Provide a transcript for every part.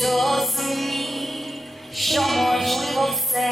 Зрозумій, що можливо все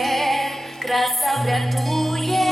краса врятує,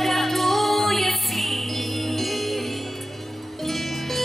врятує світ,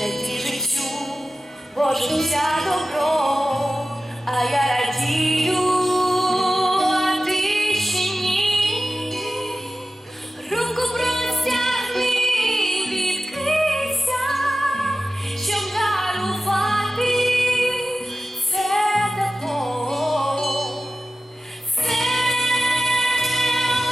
Дай життю, бо добро, а я.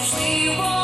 she was.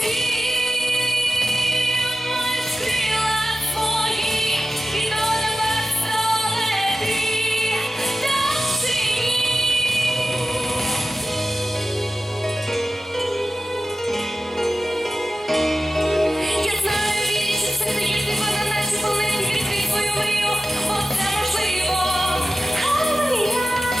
believe.